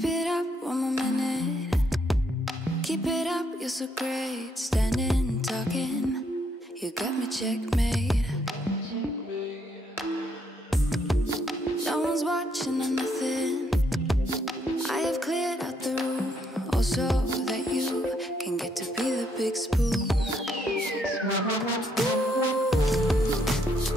Keep it up one more minute. Keep it up, you're so great. Standing, talking, you got me checkmate. No one's watching or nothing.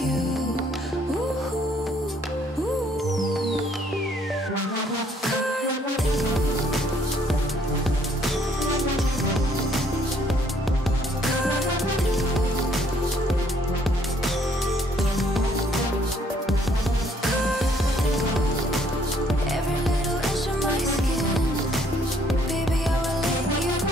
you.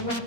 we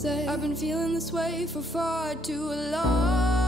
say I've been feeling this way for far too long.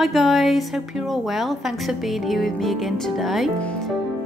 Hi guys, hope you're all well. Thanks for being here with me again today.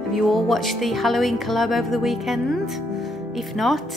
Have you all watched the Halloween collab over the weekend? If not,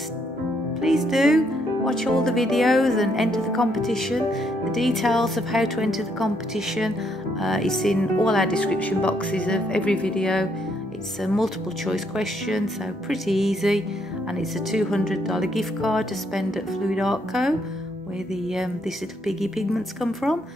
please do watch all the videos and enter the competition. The details of how to enter the competition uh, is in all our description boxes of every video. It's a multiple choice question, so pretty easy, and it's a $200 gift card to spend at Fluid Art Co, where the um, this little piggy pigments come from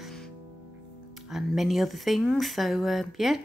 and many other things. So uh, yeah,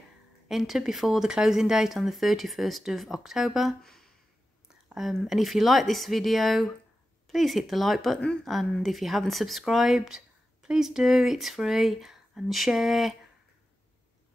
enter before the closing date on the 31st of October. Um, and if you like this video, please hit the like button. And if you haven't subscribed, please do. It's free and share.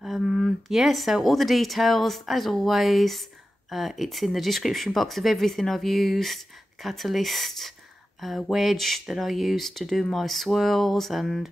Um, yeah, so all the details, as always, uh, it's in the description box of everything I've used. Catalyst uh, wedge that I use to do my swirls and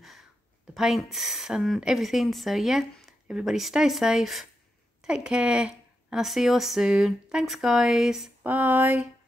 the paints and everything. So yeah, everybody stay safe, take care, and I'll see you all soon. Thanks guys, bye.